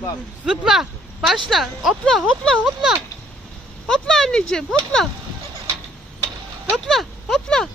Zıpla. Zıpla. Başla. Hopla hopla hopla. Hopla anneciğim hopla. Hopla hopla.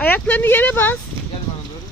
Ayaklarını yere bas. Gel bana doğru.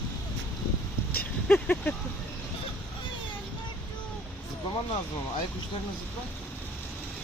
Zıplaman lazım ama. Ayak uçlarına zıpla.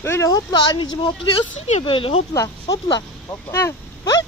Böyle hopla anneciğim hopluyorsun ya böyle hopla hopla. Hopla. Heh, bak.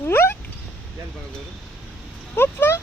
Bak Gel bana doğru. hopla.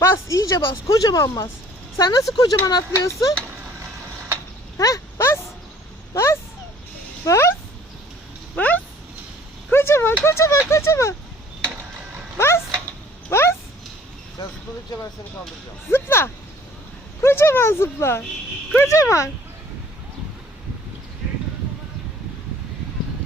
Bas iyice bas kocaman bas. Sen nasıl kocaman atlıyorsun? Heh bas. Bas. Bas. Bas. Kocaman kocaman kocaman. Bas. Bas. Sen zıpladıkça ben seni kaldıracağım. Zıpla. Kocaman zıpla. Kocaman.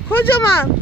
Kocaman.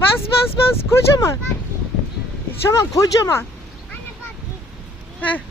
Bas bas bas kocaman. Tamam kocaman. Anne bak. Heh.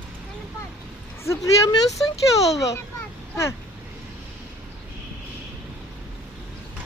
Zıplayamıyorsun ki oğlum. Heh.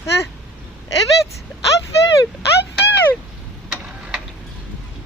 Heh. Evet. Aferin. Aferin.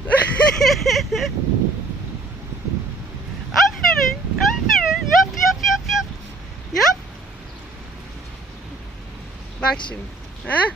aferin. Aferin. Yap yap yap yap. Yap. Bak şimdi. Heh.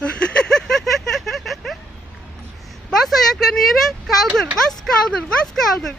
Bas ayaklarını yere kaldır. Bas kaldır. Bas kaldır.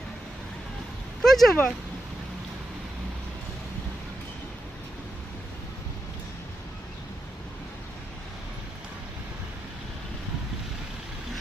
Kocaman.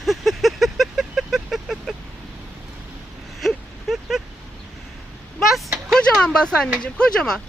Bas. Kocaman bas anneciğim. Kocaman.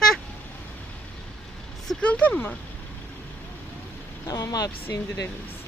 Heh. Sıkıldın mı? Tamam abisi indirelim.